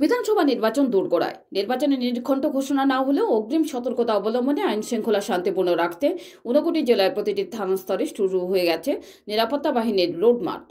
বিধানসভা নির্বাচন দূর করায় নির্বাচনে নির্ঘণ্ট ঘোষণা না হলেও অগ্রিম সতর্কতা অবলম্বনে আইন শৃঙ্খলা শান্তিপূর্ণ রাখতে ঊনকোটি জেলায় প্রতিটি থানা স্তরে শুরু হয়ে গেছে নিরাপত্তা বাহিনীর রোড মার্চ।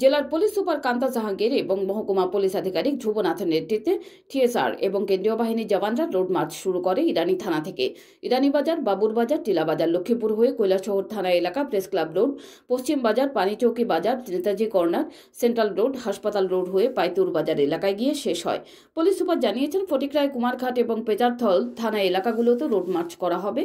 জেলার পুলিশ সুপার কান্তা জাহাঙ্গীর এবং মহকুমা পুলিশ আধিকারিক ধ্রুবনাথের নেতৃত্বে টিএসআর এবং কেন্দ্রীয় বাহিনীর জওয়ানরা রোড মার্চ শুরু করে ইরানি থানা থেকে। ইরানি বাজার বাবুর বাজার টিলাবাজার, লক্ষ্মীপুর হয়ে কৈলাসহর থানা এলাকা প্রেস ক্লাব রোড, পশ্চিম বাজার, পানিচৌকি বাজার নেতাজি কর্নার, সেন্ট্রাল রোড, হাসপাতাল রোড হয়ে পাইতুর বাজার এলাকায় গিয়ে শেষ হয়। পুলিশ সুপার জানিয়েছেন, ফটিকরায় কুমারঘাট এবং পেজারথল থানা এলাকাগুলোতে রোড মার্চ করা হবে।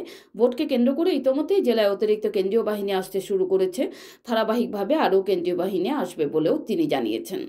ভোটকে কেন্দ্র করে ইতোমধ্যেই জেলায় অতিরিক্ত কেন্দ্রীয় বাহিনী আসতে শুরু করেছে। ধারাবাহিকভাবে আরও কেন্দ্রীয় বাহিনী আসবে। বলেও তিনি জানিয়েছেন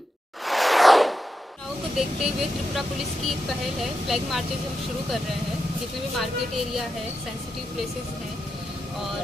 चुनाव को देखते हुए त्रिपुरा पुलिस की एक पहल है फ्लैग मार्चेज हम शुरू कर रहे हैं जितने भी मार्केट एरिया है सेंसिटिव प्लेसेस हैं और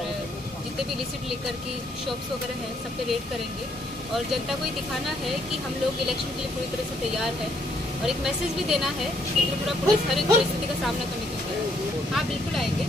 जितने भी लिसिट लेकर की शॉप्स वगैरह हैं सब पे रेड करेंगे और जनता को ये दिखाना है कि हम लोग इलेक्शन के लिए पूरी तरह से तैयार है और एक मैसेज भी देना है कि त्रिपुरा पुलिस हर एक परिस्थिति का सामना करने के लिए तैयार है। हाँ बिल्कुल आएंगे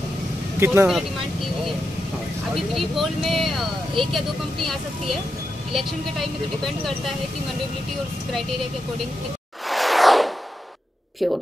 कितना- वोट के लिए डिमांड की हुई है अभी प्री पोल में अ, एक या दो कंपनी आ सकती है इलेक्शन के टाइम में तो डिपेंड करता है कि मनरेबिलिटी और क्राइटेरिया के अकॉर्डिंग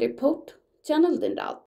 रिपोर्ट चैनल दिन रात